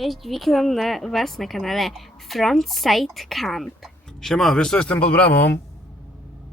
Cześć, witam na Was na kanale Frontside Camp. Siema, wiesz co, jestem pod bramą.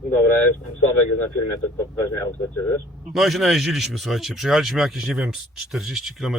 Dobra, ja jestem Sławek, jest na filmie, to, weźmie auto cię, wiesz? No i się najeździliśmy, słuchajcie. Przejechaliśmy jakieś, nie wiem, z 40 km.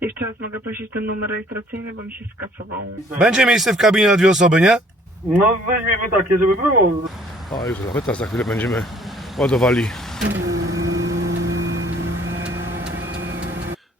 Jeszcze raz mogę prosić ten numer rejestracyjny, bo mi się skasował. Będzie miejsce w kabinie na dwie osoby, nie? No weźmiemy takie, żeby było. O, już laweta, za chwilę będziemy ładowali.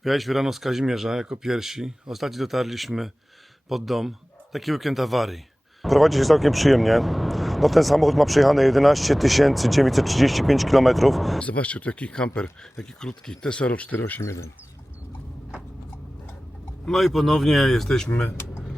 Wyjechaliśmy rano z Kazimierza jako pierwsi. Ostatni dotarliśmy pod dom. Taki weekend awarii. Prowadzi się całkiem przyjemnie. No ten samochód ma przejechane 11 935 km. Zobaczcie, tu jaki kamper, jaki krótki. Tesoro 481. No i ponownie jesteśmy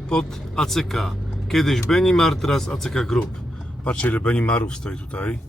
pod ACK. Kiedyś Benimar, teraz ACK Group. Patrzcie ile Benimarów stoi tutaj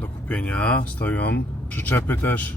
do kupienia. Stoją przyczepy też.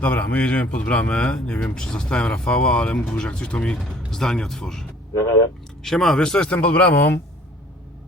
Dobra, my jedziemy pod bramę. Nie wiem czy zostałem Rafała, ale mówił, że jak coś to mi zdalnie otworzy. No ale, Siema, wiesz co, jestem pod bramą.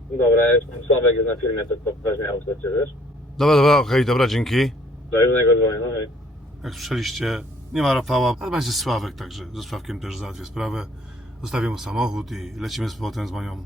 dobra, jestem Sławek, jest na filmie, to, to weźmie auto cię, wiesz? Dobra, dobra, okej, dobra, dzięki. Do jednego dzwonię, no hej. Jak słyszeliście, nie ma Rafała, ale będzie Sławek, także ze Sławkiem też załatwię sprawę. Zostawię mu samochód i lecimy z powrotem z moją,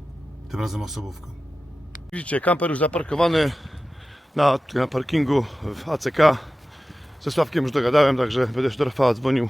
tym razem osobówką. Widzicie, kamper już zaparkowany na, na parkingu w ACK. Ze Sławkiem już dogadałem, także będę do Rafała dzwonił.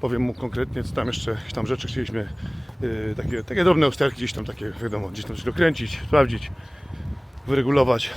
Powiem mu konkretnie, co tam jeszcze, jakieś tam rzeczy chcieliśmy, yy, takie, takie drobne usterki gdzieś tam, takie wiadomo, gdzieś tam coś dokręcić, sprawdzić, wyregulować.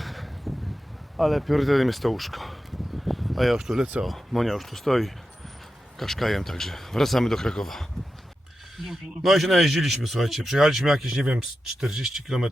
Ale priorytetem jest to łóżko. A ja już tu lecę, o, Monia już tu stoi kaszkajem, także wracamy do Krakowa. No i się najeździliśmy, słuchajcie, przejechaliśmy jakieś, nie wiem, z 40 km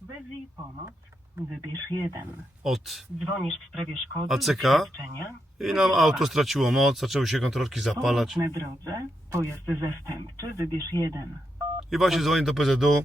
Wezwij pomoc, wybierz jeden. od Dzwonisz w sprawie szkody ACK? doświadczenia. i nam auto straciło moc, zaczęły się kontrolki zapalać Pomoc na drodze, pojazd zastępczy, wybierz jeden. i właśnie dzwonię do PZU.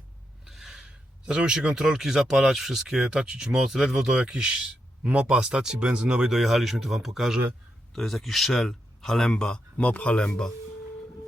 Zaczęły się kontrolki zapalać, wszystkie, tracić moc, ledwo do jakiejś mopa stacji benzynowej dojechaliśmy, to wam pokażę. To jest jakiś Shell, Halemba, mop Halemba.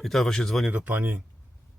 I teraz właśnie dzwonię do pani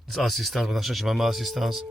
z asystans, bo na szczęście mamy asystans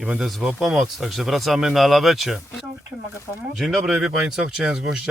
i będę zwołał pomoc, także wracamy na lawecie. No, w czym mogę pomóc? Dzień dobry, wie pani co? Chciałem zgłosić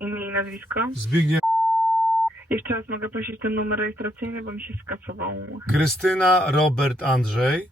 Imię i nazwisko. Zbigniew Jeszcze raz mogę prosić ten numer rejestracyjny, bo mi się skasował. Krystyna Robert Andrzej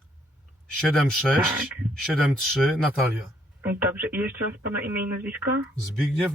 7673 Natalia. Dobrze, i jeszcze raz pana imię i nazwisko. Zbigniew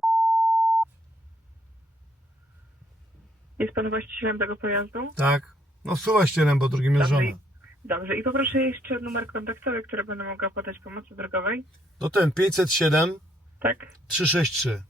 Jest pan właścicielem tego pojazdu? tak. No suwa ścierem, bo drugim jest Dobrze. żona. Dobrze, i poproszę jeszcze numer kontaktowy, który będę mogła podać pomocy drogowej. To ten 507 Tak? 363.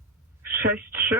63.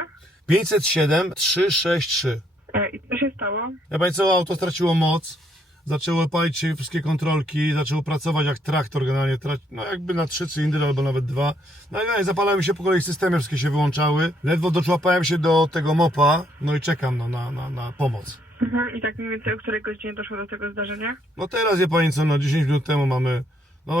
507 363. E, I co się stało? Ja pani co, auto straciło moc. Zaczęło palić się wszystkie kontrolki, zaczęło pracować jak traktor generalnie, tra- no jakby na trzy cylindry albo nawet dwa. No i zapalały mi się po kolei systemy, wszystkie się wyłączały. Ledwo doczłapałem się do tego mopa, no i czekam no, na, na, na pomoc. Mhm. I tak mniej więcej o której godzinie doszło do tego zdarzenia? No teraz je pani co, no 10 minut temu mamy, no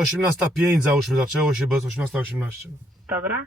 18.05 załóżmy, zaczęło się, bo jest 18.18. Dobra.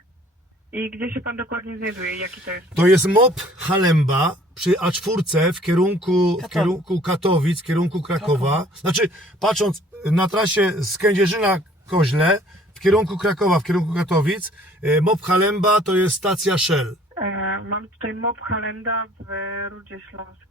I gdzie się pan dokładnie znajduje? Jaki to jest? To jest MOP Halemba przy A4 w kierunku, w kierunku Katowic, w kierunku Krakowa. Znaczy, patrząc na trasie z Kędzierzyna Koźle, w kierunku Krakowa, w kierunku Katowic, e, MOP Halemba to jest stacja Shell. E, mam tutaj MOP Halenda w Rudzie Śląskiej,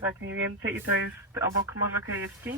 tak mniej więcej, i to jest obok Morza KFC.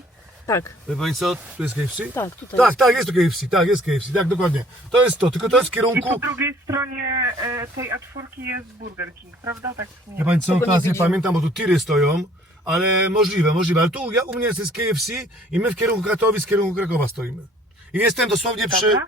Tak, Wie pani co, tu jest KFC? tak, tutaj. Tak, tak, jest to KFC, tak, jest KFC, tak, dokładnie. To jest to, tylko to jest w I po kierunku... drugiej stronie e, tej A4 jest Burger King, prawda? Tak. Nie Ja pani co, Tego nie teraz nie pamiętam, bo tu tiry stoją, ale możliwe, możliwe. Ale tu ja, u mnie jest KFC i my w kierunku Katowic, w kierunku Krakowa stoimy. I jestem dosłownie przy, Dobra.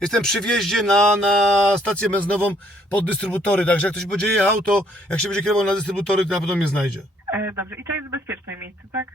Jestem przy wjeździe na, na stację benzynową pod dystrybutory, także jak ktoś będzie jechał, to jak się będzie kierował na dystrybutory, to na pewno mnie znajdzie. E, dobrze, i to jest bezpieczne miejsce, tak?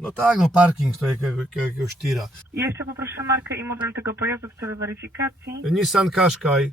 No tak, no parking to jakiego, jakiegoś tira. I jeszcze poproszę markę i model tego pojazdu w celu weryfikacji. Nissan Qashqai.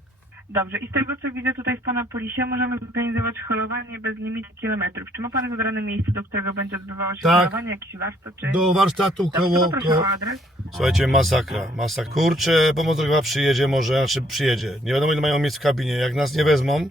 Dobrze, i z tego co widzę tutaj w Pana polisie, możemy zorganizować holowanie bez limitu kilometrów. Czy ma Pan wybrane miejsce, do którego będzie odbywało się Tak. holowanie, jakiś warsztat, czy... Do warsztatu Dobrze, to koło... poproszę koło... o adres. Słuchajcie, masakra, masakra. Kurczę, pomoc drogowa przyjedzie może, znaczy przyjedzie. Nie wiadomo ile mają miejsc w kabinie. Jak nas nie wezmą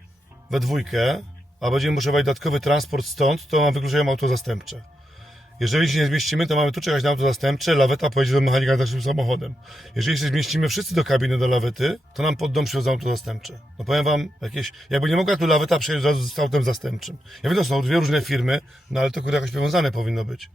we dwójkę, a będziemy potrzebować dodatkowy transport stąd, to nam wykluczają auto zastępcze. Jeżeli się nie zmieścimy, to mamy tu czekać na auto zastępcze, laweta pojedzie do mechanika naszym samochodem. Jeżeli się zmieścimy wszyscy do kabiny do lawety, to nam pod dom przywiozą auto zastępcze. No powiem wam, jakieś, jakby nie mogła tu laweta razu z autem zastępczym. Ja wiem, to są dwie różne firmy, no ale to kurde jakoś powiązane powinno być.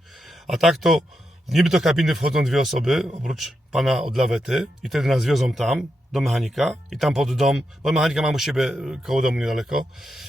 A tak to niby do kabiny wchodzą dwie osoby, oprócz pana od lawety i wtedy nas wiozą tam, do mechanika i tam pod dom, bo mechanika mam u siebie y, koło domu niedaleko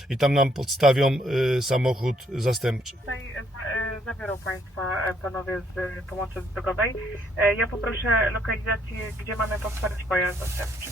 i tam nam podstawią y, samochód zastępczy. Tutaj e, e, zabiorą Państwa e, panowie z pomocy drogowej. E, Ja poproszę lokalizację, gdzie mamy powstać pojazd zastępczy.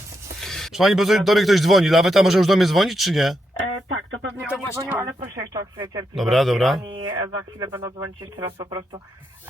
Proszę pani, bo do, do mnie ktoś dzwoni. Laweta może już do mnie dzwonić, czy nie? E, to pewnie No to oni właśnie dzwonią, on. ale proszę jeszcze o chwilę cierpliwości. Dobra, dobra. Oni za chwilę będą dzwonić jeszcze raz po prostu.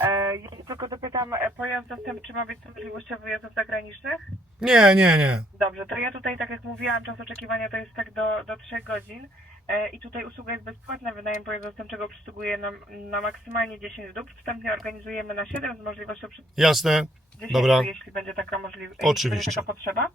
E, ja tylko dopytam, e, pojazd zastępczy ma być z możliwością wyjazdów zagranicznych? Nie, nie, nie. Dobrze, to ja tutaj, tak jak mówiłam, czas oczekiwania to jest tak do, do 3 godzin. E, I tutaj usługa jest bezpłatna, wynajem pojazdu zastępczego przysługuje nam na maksymalnie 10 dób. Wstępnie organizujemy na 7 z możliwością przy Jasne. 10, Dobra. jeśli będzie taka możliwość, Oczywiście. taka potrzeba.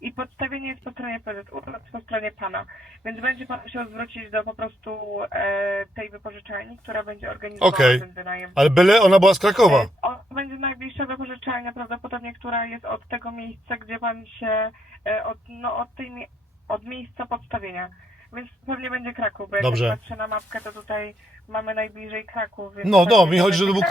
I podstawienie jest po stronie PZU, po stronie pana. Więc będzie pan musiał zwrócić do po prostu e, tej wypożyczalni, która będzie organizowała Okej. ten wynajem. Ale byle ona była z Krakowa. E, o, będzie najbliższa wypożyczalnia prawdopodobnie, która jest od tego miejsca, gdzie pan się, e, od, no, od, tej, od miejsca podstawienia. Więc pewnie będzie Kraków, bo jak Dobrze. tak patrzę na mapkę, to tutaj mamy najbliżej Kraków. Więc No, pewnie no, mi chodzi, że to będzie był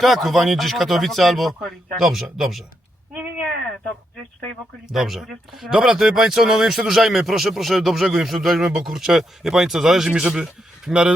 Kraków, a nie gdzieś albo- Katowice, albo w okolicach. Dobrze, dobrze. Nie, nie, nie, to gdzieś tutaj w okolicach Dobrze. 20 km. Dobra, to wie pani co, no nie przedłużajmy, proszę, proszę do brzegu nie przedłużajmy, bo kurczę, wie pani co, zależy mi, żeby w miarę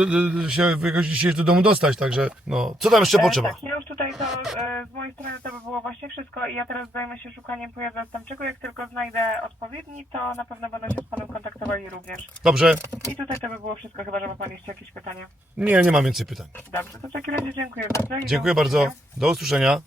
y, się jakoś dzisiaj do domu dostać, także no, co tam jeszcze E, potrzeba? Tak, ja już tutaj to e, z mojej strony to by było właśnie wszystko i ja teraz zajmę się szukaniem pojazdu zastępczego. Jak tylko znajdę odpowiedni, to na pewno będą się z panem kontaktowali również. Dobrze? I tutaj to by było wszystko, chyba że ma pan jeszcze jakieś pytania. Nie, nie mam więcej pytań. Dobrze, to w takim razie dziękuję bardzo. i do Dziękuję bardzo, usłyszenia. do usłyszenia.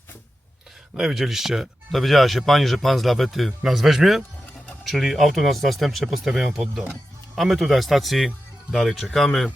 No i widzieliście, dowiedziała się pani, że pan z lawety nas weźmie, czyli auto nas zastępcze postawiają pod dom. A my tutaj w stacji dalej czekamy,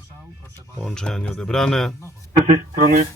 połączenia nieodebrane. z tej strony.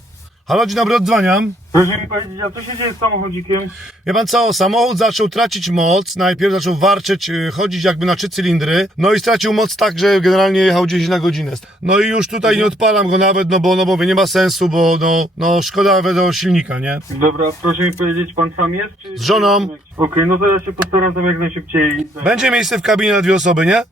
Halo, dzień dobry, odzwaniam. Proszę mi powiedzieć, a co się dzieje z samochodzikiem? Wie pan co, samochód zaczął tracić moc, najpierw zaczął warczeć, yy, chodzić jakby na trzy cylindry, no i stracił moc tak, że generalnie jechał 10 na godzinę. No i już tutaj nie odpalam go nawet, no bo, no bo mówię, nie ma sensu, bo no, no szkoda nawet do silnika, nie? Dobra, proszę mi powiedzieć, pan sam jest? Czy... Z żoną. Okej, no to ja się postaram tam jak najszybciej. Będzie miejsce w kabinie na dwie osoby, nie?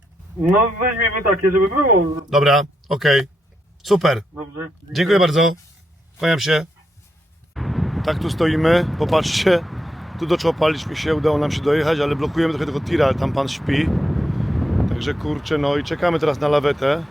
No weźmiemy takie, żeby było. Dobra, okej, super. Dobrze. Dziękuję bardzo. Kłaniam się. Tak tu stoimy, popatrzcie. Tu doczłapaliśmy się, udało nam się dojechać, ale blokujemy trochę tego tira, ale tam pan śpi. Także kurczę, no i czekamy teraz na lawetę.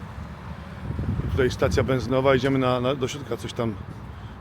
Tutaj stacja benzynowa, idziemy na, na, do środka coś tam.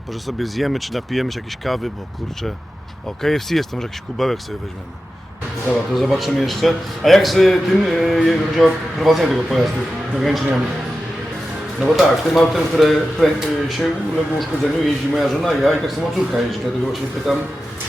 Może sobie zjemy, czy napijemy się jakieś kawy, bo kurczę. O, KFC jest, to może jakiś kubełek sobie weźmiemy. Dobra, to zobaczymy jeszcze. A jak z y, tym, y, jeżeli chodzi o prowadzenie tego pojazdu, ograniczeniami? No bo tak, tym autem, które, y, się uległo uszkodzeniu jeździ moja żona, ja i tak samo córka jeździ, dlatego właśnie pytam,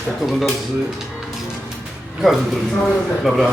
jak to wygląda z każdym drugim. Dobra.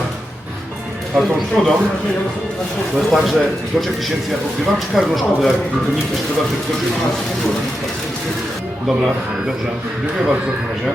A tą szkodą, to jest tak, że do 3000 ja pokrywam, czy każdą szkodę, jak nikt nie szkoda, to do 3000 Dobra, dobrze. Dziękuję bardzo w takim razie.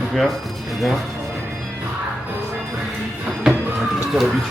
Dziękuję. Dziękuję. Jak to robić?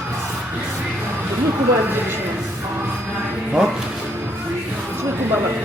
No?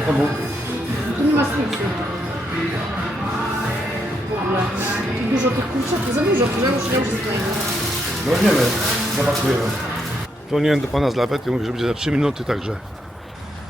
Komu? Tu nie ma ogóle. Tu dużo tych kurczaków, za dużo, że już nie użytkujemy. No wiemy, zapakujemy. Dzwoniłem do pana z lawety, mówi, że będzie za 3 minuty, także...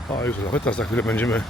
O, już laweta, za chwilę będziemy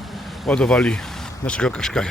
ładowali naszego kaszkaja.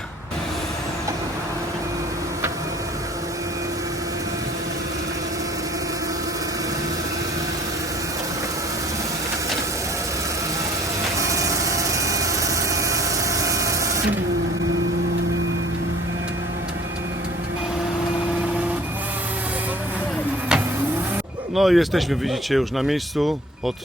No i jesteśmy, widzicie, już na miejscu pod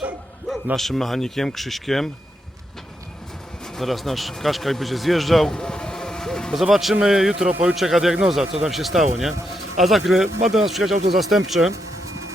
naszym mechanikiem Krzyśkiem. Zaraz nasz Kaszkaj będzie zjeżdżał. Bo zobaczymy jutro, pojutrze diagnoza, co tam się stało, nie? A za chwilę ma do nas przyjechać auto zastępcze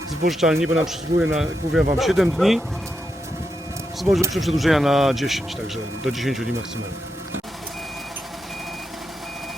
z wypożyczalni, bo nam przysługuje na, jak mówiłem wam, 7 dni. Z możliwością przedłużenia na 10, także do 10 dni maksymalnie.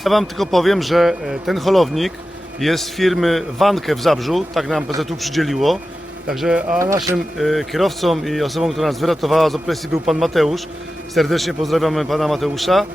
Ja wam tylko powiem, że e, ten holownik jest firmy Wankę w Zabrzu, tak nam PZU przydzieliło. Także, a naszym e, kierowcą i osobą, która nas wyratowała z opresji był pan Mateusz. Serdecznie pozdrawiamy pana Mateusza.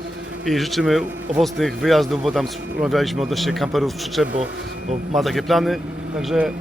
i życzymy owocnych wyjazdów, bo tam rozmawialiśmy odnośnie kamperów przyczep, bo, bo ma takie plany. Także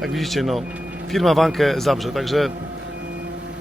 jak widzicie, no, firma Wankę Zabrze, także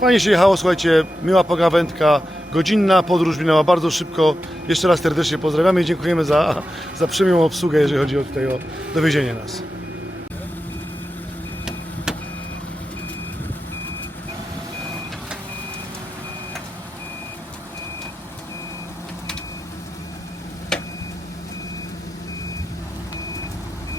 fajnie się jechało, słuchajcie, miła pogawędka, godzinna podróż minęła bardzo szybko. Jeszcze raz serdecznie pozdrawiamy i dziękujemy za, za przymiłą obsługę, jeżeli chodzi o tutaj o dowiezienie nas.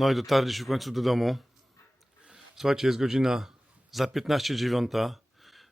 No i dotarliśmy w końcu do domu. Słuchajcie, jest godzina za 15.09.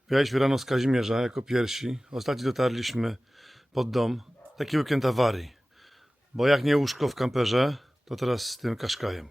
Wyjechaliśmy rano z Kazimierza jako pierwsi. Ostatni dotarliśmy pod dom. Taki weekend awarii. Bo jak nie łóżko w kamperze, to teraz z tym kaszkajem.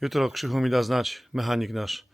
Jutro Krzychu mi da znać, mechanik nasz.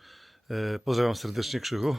E, pozdrawiam serdecznie Krzychu.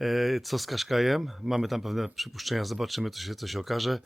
E, co z kaszkajem? Mamy tam pewne przypuszczenia, zobaczymy, co się, co się okaże.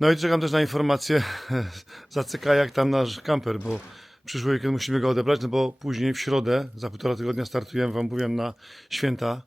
No i czekam też na informację za CK, jak tam nasz kamper, bo przyszły weekend musimy go odebrać, no bo później w środę, za półtora tygodnia startujemy, wam mówiłem, na święta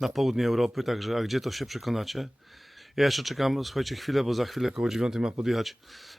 na południe Europy, także a gdzie to się przekonacie? Ja jeszcze czekam, słuchajcie, chwilę, bo za chwilę koło dziewiątej ma podjechać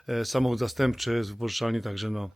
e, samochód zastępczy z wypożyczalni, także no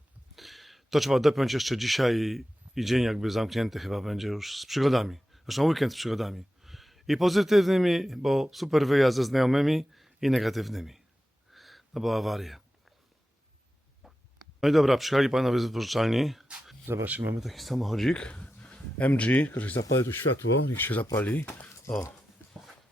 to trzeba dopiąć jeszcze dzisiaj i, i dzień jakby zamknięty chyba będzie już z przygodami. Zresztą weekend z przygodami. I pozytywnymi, bo super wyjazd ze znajomymi i negatywnymi. To była awaria. No i dobra, przyjechali panowie z wypożyczalni. Zobaczcie, mamy taki samochodzik. MG, że zapalę tu światło, niech się zapali. O,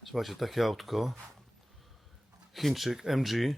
słuchajcie, takie autko. Chińczyk MG,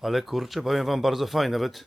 ale kurczę, powiem wam, bardzo fajne. Nawet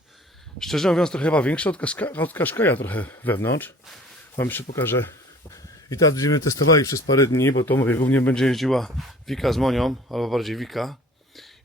szczerze mówiąc, trochę chyba większe od, kaska, trochę wewnątrz. Wam jeszcze pokażę. I teraz będziemy testowali przez parę dni, bo to mówię, głównie będzie jeździła Wika z Monią, albo bardziej Wika.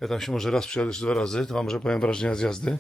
Ja tam się może raz przyjadę, czy dwa razy, to wam może powiem wrażenia z jazdy.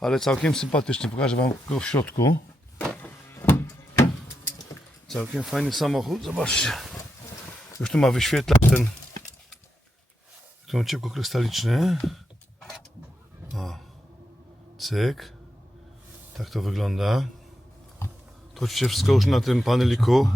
Ale całkiem sympatyczny, pokażę wam go w środku. Całkiem fajny samochód, zobaczcie. Już tu ma wyświetlacz ten, ten ciepłokrystaliczny. O, cyk. Tak to wygląda. To oczywiście wszystko już na tym paneliku.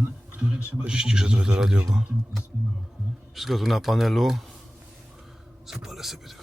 Ja ściszę trochę to radio, bo wszystko tu na panelu. Zapalę sobie tego.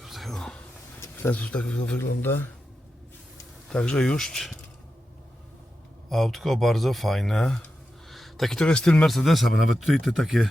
W ten sposób tak to wygląda. Także już autko bardzo fajne. Taki trochę styl Mercedesa, bo nawet tutaj te takie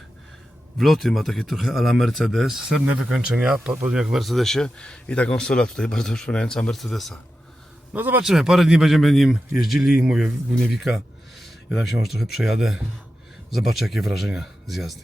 wloty ma takie trochę ala Mercedes. Srebrne wykończenia, po- podobnie jak w Mercedesie. I taką sola tutaj bardzo przypominająca Mercedesa. No zobaczymy, parę dni będziemy nim jeździli. Mówię, głównie Wika. Ja tam się może trochę przejadę. Zobaczę jakie wrażenia z jazdy.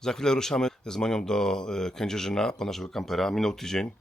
Za chwilę ruszamy z Monią do e, Kędzierzyna po naszego kampera. Minął tydzień.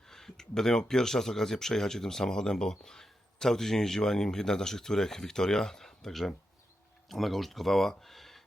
Będę miał pierwszy raz okazję przejechać tym samochodem, bo cały tydzień jeździła nim jedna z naszych córek, Wiktoria. Także ona go użytkowała.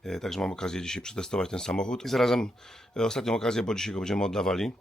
E, Także mam okazję dzisiaj przetestować ten samochód. I zarazem e, ostatnią okazję, bo dzisiaj go będziemy oddawali.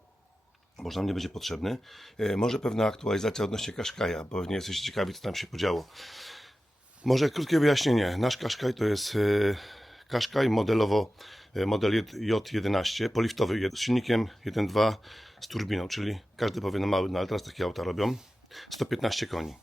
Już nam nie będzie potrzebny. E, Może pewna aktualizacja odnośnie Qashqai'a, bo pewnie jesteście ciekawi, co tam się podziało. Może krótkie wyjaśnienie. Nasz Qashqai to jest Qashqai modelowo model J11, poliftowy z silnikiem 1.2 z turbiną, czyli każdy powie no mały, no ale teraz takie auta robią. 115 koni.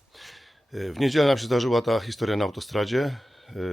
E, W niedzielę nam się zdarzyła ta historia na autostradzie.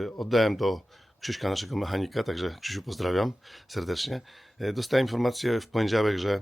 E, Oddałem do Krzyśka, naszego mechanika, także Krzysiu pozdrawiam serdecznie. E, Dostałem informację w poniedziałek, że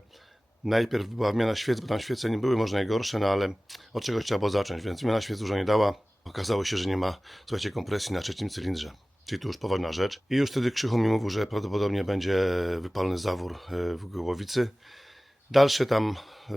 najpierw była wymiana świec, bo tam świece nie były może najgorsze, no ale od czegoś trzeba było zacząć, więc wymiana świec dużo nie dała. Okazało się, że nie ma, słuchajcie, kompresji na trzecim cylindrze. Czyli to już poważna rzecz. I już wtedy Krzychu mi mówił, że prawdopodobnie będzie wypalony zawór w głowicy. Dalsze tam e,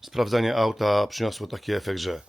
sprawdzanie auta przyniosło taki efekt, że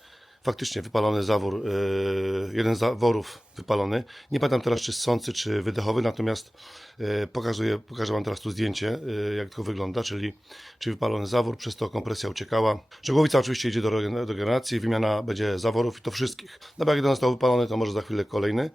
faktycznie wypalony zawór, yy, jeden z zaworów wypalony. Nie pamiętam teraz, czy ssący, czy wydechowy, natomiast yy, pokazuję, pokażę Wam teraz tu zdjęcie, yy, jak to wygląda, czyli, czyli wypalony zawór, przez to kompresja uciekała. Żegłowica oczywiście idzie do, regen- do generacji, wymiana będzie zaworów i to wszystkich. No bo jak jeden został wypalony, to może za chwilę kolejny.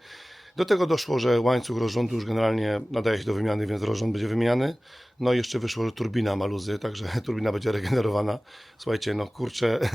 Do tego doszło, że łańcuch rozrządu już generalnie nadaje się do wymiany, więc rozrząd będzie wymieniany. No i jeszcze wyszło, że turbina ma luzy, także turbina będzie regenerowana. Słuchajcie, no kurczę.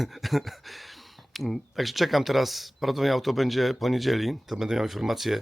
Także czekam teraz, prawdopodobnie auto będzie po niedzieli, to będę miał informację,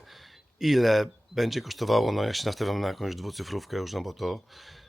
ile będzie kosztowało, no ja się nastawiam na jakąś dwucyfrówkę już, no bo to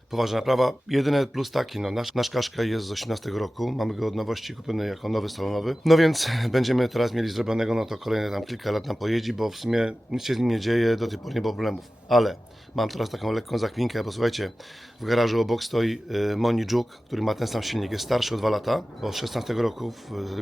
poważna naprawa. Jedyny plus taki, no nasz, nasz Kaszka jest z 18 roku, mamy go od nowości kupiony jako nowy salonowy. No więc będziemy teraz mieli zrobionego, no to kolejne tam kilka lat nam pojeździ, bo w sumie nic się z nim nie dzieje, do tej pory nie było problemów. Ale mam teraz taką lekką zakminkę, bo słuchajcie, w garażu obok stoi y, Moni Juk, który ma ten sam silnik, jest starszy o 2 lata, bo z 16 roku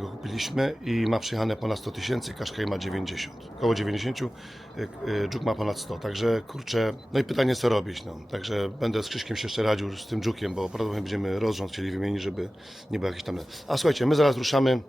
go kupiliśmy i ma przyjechane ponad 100 tysięcy, Qashqai ma 90, około 90, y, y, Juk ma ponad 100, także kurczę, no i pytanie co robić, no, także będę z Krzyśkiem się jeszcze radził z tym Jukiem, bo prawdopodobnie będziemy rozrząd chcieli wymienić, żeby nie było jakiś tam... A słuchajcie, my zaraz ruszamy,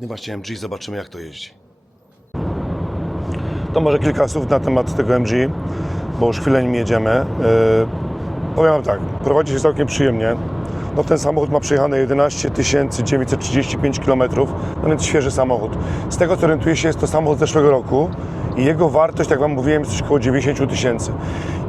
nie właśnie MG, zobaczymy jak to jeździ. To może kilka słów na temat tego MG, bo już chwilę nim jedziemy. Yy, powiem tak, prowadzi się całkiem przyjemnie. No ten samochód ma przejechane 11 935 km, no więc świeży samochód. Z tego co orientuję się, jest to samochód z zeszłego roku i jego wartość, jak Wam mówiłem, jest około 90 tysięcy.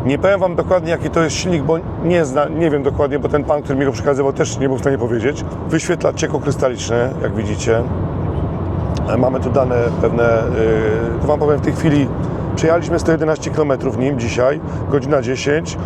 Nie powiem Wam dokładnie, jaki to jest silnik, bo nie, zna, nie wiem dokładnie, bo ten pan, który mi go przekazywał, też nie był w stanie powiedzieć. Wyświetlacz ciekłokrystaliczny, jak widzicie. Mamy tu dane pewne, yy, to Wam powiem w tej chwili, przejechaliśmy 111 km nim dzisiaj, godzina 10.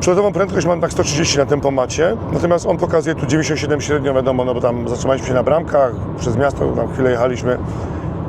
Przelotową prędkość mam tak 130 na tempomacie, natomiast on pokazuje tu 97 średnio, wiadomo, no bo tam zatrzymaliśmy się na bramkach, przez miasto tam chwilę jechaliśmy.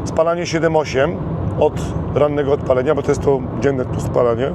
Spalanie 7,8 od rannego odpalenia, bo to jest to dzienne tu spalanie.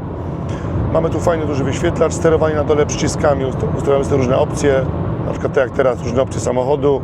Mamy tu fajny duży wyświetlacz, sterowanie na dole przyciskami, ust- ustawiamy sobie różne opcje, na przykład tak jak teraz, różne opcje samochodu,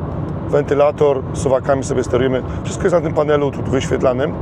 wentylator, suwakami sobie sterujemy. Wszystko jest na tym panelu tu wyświetlanym.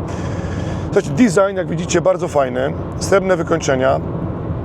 Słuchajcie, design, jak widzicie, bardzo fajny, srebrne wykończenia.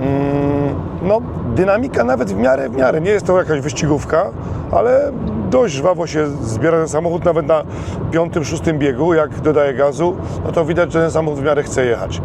Mm, no, dynamika nawet w miarę, w miarę. Nie jest to jakaś wyścigówka, ale dość żwawo się zbiera ten samochód, nawet na piątym, szóstym biegu, jak dodaje gazu, no to widać, że ten samochód w miarę chce jechać.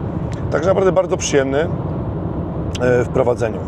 Także naprawdę bardzo przyjemny e, w prowadzeniu.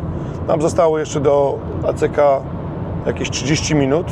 Nam zostało jeszcze do ACK jakieś 30 minut.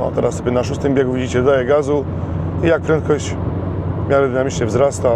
O, teraz sobie na szóstym biegu widzicie, dodaje gazu i jak prędkość w miarę dynamicznie wzrasta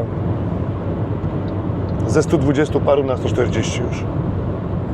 ze 120 paru na 140 już.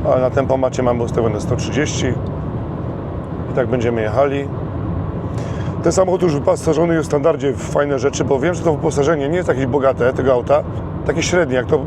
Ale na tempomacie mamy ustawione 130 i tak będziemy jechali. Ten samochód już wyposażony jest w standardzie w fajne rzeczy, bo wiem, że to wyposażenie nie jest jakieś bogate tego auta, takie średnie, jak to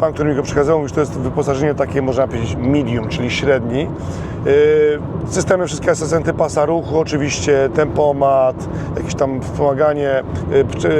pan, który mi go przekazał, mówi, że to jest wyposażenie takie, można powiedzieć, medium, czyli średni. E, Systemy, wszystkie asystenty pasa ruchu, oczywiście, tempomat, jakieś tam wspomaganie,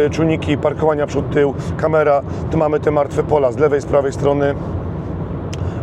e, czujniki parkowania przód, tył, kamera. Tu mamy te martwe pola z lewej, z prawej strony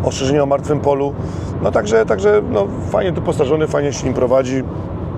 ostrzeżenie o martwym polu. No także, także no, fajnie doposażony, fajnie się nim prowadzi.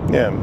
Nie wiem,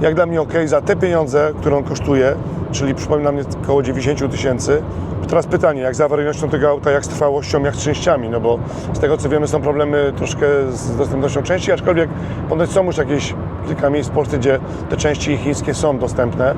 jak dla mnie ok, za te pieniądze, które on kosztuje, czyli przypomina mnie około 90 tysięcy. Teraz pytanie, jak z awaryjnością tego auta, jak z trwałością, jak z częściami, no bo z tego co wiemy są problemy troszkę z dostępnością części, aczkolwiek ponoć są już jakieś kilka miejsc w Polsce, gdzie te części chińskie są dostępne,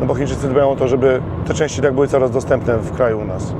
no bo Chińczycy dbają o to, żeby te części tak były coraz dostępne w kraju u nas.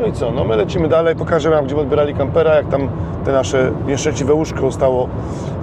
No i co, no my lecimy dalej, pokażę Wam, gdzie odbierali kampera, jak tam te nasze nieszczęśliwe łóżko zostało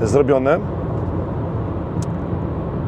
zrobione.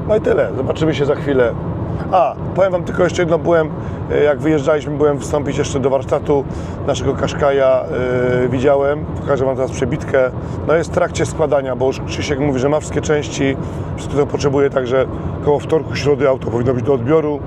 No i tyle, zobaczymy się za chwilę. A, powiem Wam tylko jeszcze jedno, byłem, e, jak wyjeżdżaliśmy, byłem wstąpić jeszcze do warsztatu naszego Kaszkaja, yy, widziałem, pokażę Wam teraz przebitkę. No jest w trakcie składania, bo już Krzysiek mówi, że ma wszystkie części, wszystko to potrzebuje, także koło wtorku, środy auto powinno być do odbioru.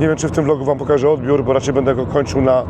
Nie wiem, czy w tym vlogu Wam pokażę odbiór, bo raczej będę go kończył na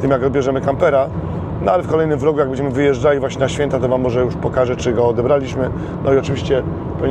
tym, jak odbierzemy kampera. No ale w kolejnym vlogu, jak będziemy wyjeżdżali właśnie na święta, to Wam może już pokażę, czy go odebraliśmy. No i oczywiście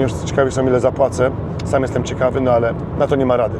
wszyscy ciekawi są, ile zapłacę. Sam jestem ciekawy, no ale na to nie ma rady.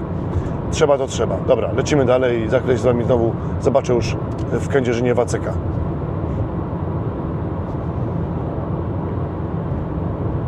Trzeba to trzeba. Dobra, lecimy dalej i za chwilę z Wami znowu zobaczę już w Kędzierzynie Waceka.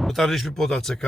Dotarliśmy pod ACK.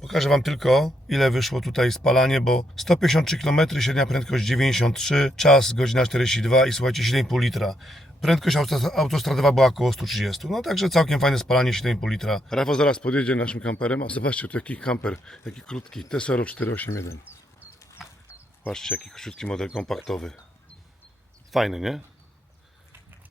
Pokażę Wam tylko, ile wyszło tutaj spalanie, bo 153 km, średnia prędkość 93, czas godzina 42 i słuchajcie, 7,5 litra. Prędkość autos- autostradowa była około 130. No także całkiem fajne spalanie 7,5 litra. Rafał zaraz podjedzie naszym kamperem, a zobaczcie, to jaki kamper, jaki krótki, Tesoro 481. Patrzcie, jaki krótki model kompaktowy. Fajny, nie?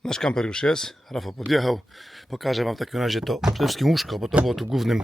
Nasz kamper już jest, Rafał podjechał. Pokażę Wam w takim razie to przede wszystkim łóżko, bo to było tu głównym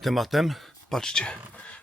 tematem. Patrzcie,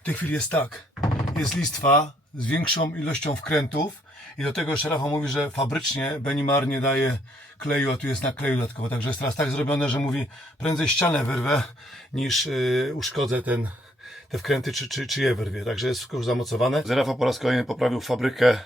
w tej chwili jest tak, jest listwa z większą ilością wkrętów i do tego jeszcze Rafał mówi, że fabrycznie Benimar nie daje kleju, a tu jest na kleju dodatkowo. Także jest teraz tak zrobione, że mówi prędzej ścianę wyrwę niż yy, uszkodzę ten, te wkręty, czy, czy, czy je wyrwie. Także jest już zamocowane. Rafał po raz kolejny poprawił fabrykę.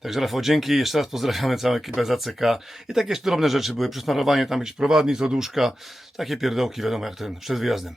Także Rafał, dzięki. Jeszcze raz pozdrawiamy całą ekipę z ACK. I takie jeszcze drobne rzeczy były. Przysmarowanie tam jakiś prowadnic od łóżka. Takie pierdołki, wiadomo jak ten, przed wyjazdem.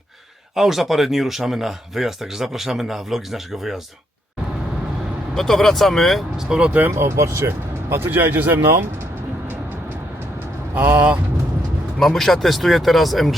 A już za parę dni ruszamy na wyjazd, także zapraszamy na vlogi z naszego wyjazdu. No to wracamy z powrotem. O, patrzcie, Matudzia idzie ze mną. A mamusia testuje teraz MG.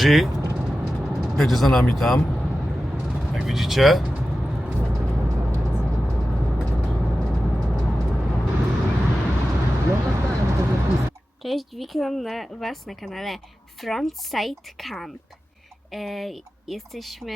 Jedzie za nami tam. Jak widzicie. Cześć, witam na Was na kanale Frontside Camp. E, jesteśmy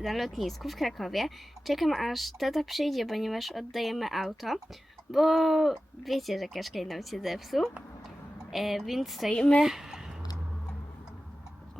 na lotnisku w Krakowie. Czekam aż tata przyjdzie, ponieważ oddajemy auto, bo wiecie, że Kaszkaj nam się zepsuł. E, więc stoimy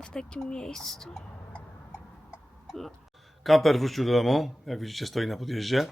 w takim miejscu. Kamper wrócił do domu. Jak widzicie, stoi na podjeździe.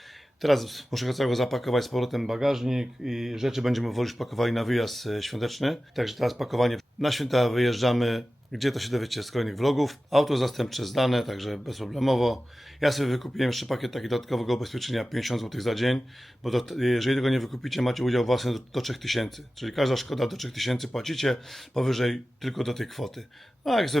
Teraz muszę go całego zapakować z powrotem bagażnik i rzeczy będziemy wolić pakowali na wyjazd e, świąteczny. Także teraz pakowanie. Na święta wyjeżdżamy. Gdzie to się dowiecie z kolejnych vlogów. Auto zastępcze zdane, także bezproblemowo. Ja sobie wykupiłem jeszcze pakiet takiego dodatkowego ubezpieczenia 50 zł za dzień, bo do, jeżeli tego nie wykupicie, macie udział własny do, do 3000. Czyli każda szkoda do 3000 płacicie, powyżej tylko do tej kwoty. A jak sobie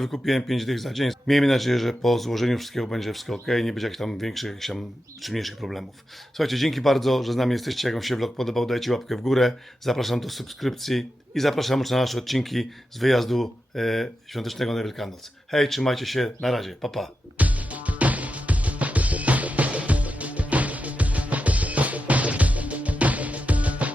wykupiłem 5 dych za dzień, miejmy nadzieję, że po złożeniu wszystkiego będzie wszystko ok, nie będzie jakichś tam większych jakichś tam, czy mniejszych problemów. Słuchajcie, dzięki bardzo, że z nami jesteście. Jak Wam się vlog podobał, dajcie łapkę w górę. Zapraszam do subskrypcji i zapraszam na nasze odcinki z wyjazdu e, świątecznego na Wielkanoc. Hej, trzymajcie się, na razie, pa pa.